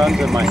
sons and my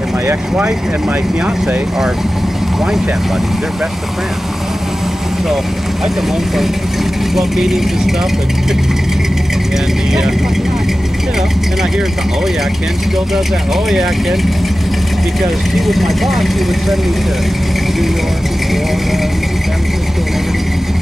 and my ex-wife and my fiance are wine tap buddies. They're best of friends. So I come home from club meetings and stuff, and and the uh, you know, and I hear it. Oh yeah, Ken still does that. Oh yeah, Ken, because he was my boss. He would send me to New York, Florida, San Francisco, and.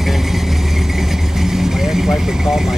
And my ex-wife would call my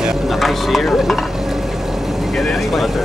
yeah, in the High Sierra. You get any? But, um,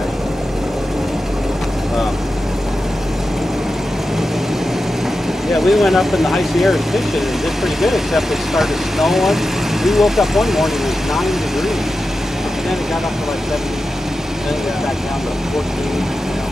yeah, we went up in the High Sierras fishing and did pretty good, except it started snowing. We woke up one morning it was nine degrees, and then it got up to like 70, and then it got back down to 14. You know,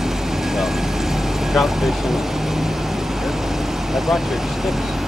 so trout fishing. I brought your sticks.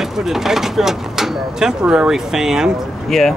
I put an extra temporary fan Yeah.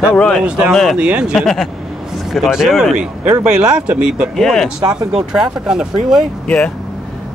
that Oh, right, blows down there. on the engine. Good idea. auxiliary. it? Everybody laughed at me, but boy, Yeah. in stop and go traffic on the freeway, Yeah.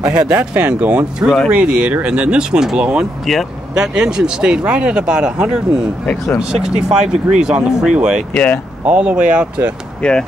I had that fan going through the radiator and then this one blowing. Yep. That engine stayed right at about 165 Excellent. degrees on the freeway, Yeah. all the way out to, Yeah.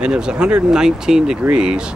and it was 119 degrees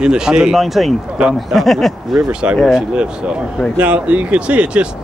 in the shade. 119. Blimey. out in Riverside where she lives. So oh, Great. now you can see it just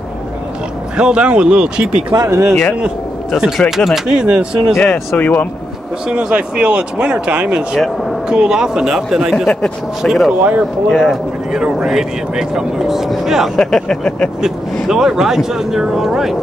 held down with a little cheapy clout, and then as soon as Does the trick, doesn't it? see, and then as soon as Yeah, so you want. as soon as I feel it's wintertime and it's Yep. cooled off enough, then I just snip it the off. wire, pull it Yeah. out. When you get over 80, it may come loose. Yeah. no, it rides on there all right.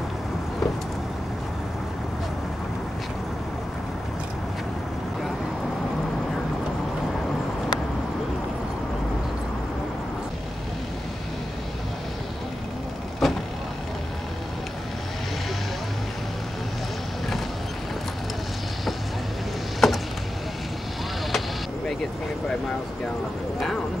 May get 25 miles a gallon down.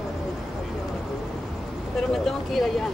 Pero me tengo que ir allá.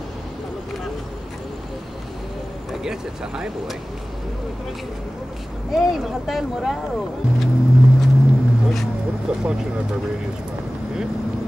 I guess it's a highway. ¡Ey, me falta el morado! What, hmm? what's the function of a radius bar?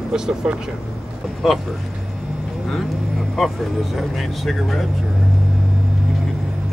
What's the function? A puffer. Huh? A puffer, does that mean cigarettes or?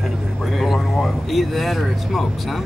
anything? We're blowing oil. Either that or it smokes, huh?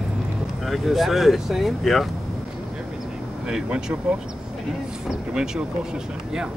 I Is just that say. the same? Yeah. The windshield post? The windshield post is the same? Yeah.